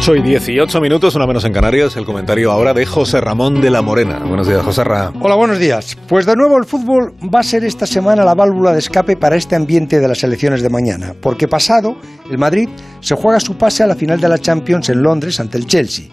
8 y 18 minutos, una menos en Canarias, el comentario ahora de José Ramón de la Morena. Buenos días, José Ramón. Hola, buenos días. Pues de nuevo el fútbol va a ser esta semana la válvula de escape para este ambiente de las elecciones de mañana, porque pasado, el Madrid se juega su pase a la final de la Champions en Londres ante el Chelsea.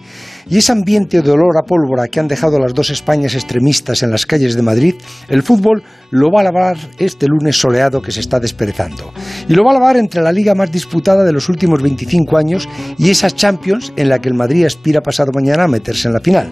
Y ese ambiente de olor a pólvora que han dejado las dos Españas extremistas en las calles de Madrid, el fútbol lo va a lavar este lunes soleado que se está desperezando. Y lo va a lavar entre la liga más disputada de los últimos 25 años y esa Champions en la que el Madrid aspira pasado mañana a meterse en la final.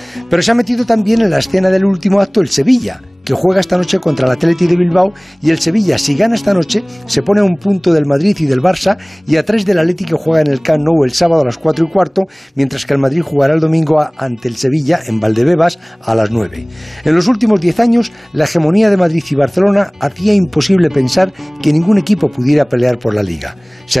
Pero se ha metido también en la escena del último acto el Sevilla, que juega esta noche contra el Atleti de Bilbao y el Sevilla, si gana esta noche, se pone a un punto del Madrid y del Barça y a tres del Atleti que juega en el Camp Nou el sábado a las 4 y cuarto, mientras que el Madrid jugará el domingo ante el Sevilla en Valdebebas a las 9. En los últimos 10 años, la hegemonía de Madrid y Barcelona hacía imposible pensar que ningún equipo pudiera pelear por la liga. Se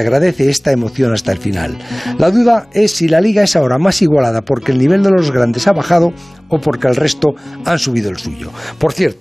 agradece esta emoción hasta el final. La duda es si la liga es ahora más igualada porque el nivel de los grandes ha bajado o porque el resto han subido el suyo. Por cierto,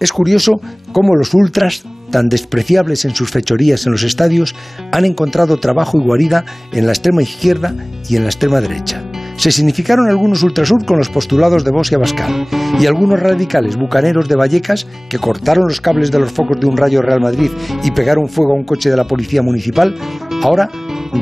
es curioso cómo los ultras, tan despreciables en sus fechorías en los estadios, han encontrado trabajo y guarida en la extrema izquierda y en la extrema derecha. Se significaron algunos ultrasur con los postulados de Bosch y y algunos radicales bucaneros de Vallecas que cortaron los cables de los focos de un rayo Real Madrid y pegaron fuego a un coche de la policía municipal, ahora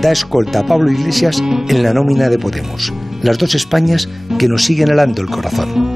da escolta a Pablo Iglesias en la nómina de Podemos. Las dos Españas que nos siguen helando el corazón.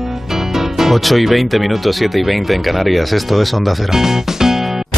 8 y 20 minutos, 7 y 20 en Canarias. Esto es Onda Cero.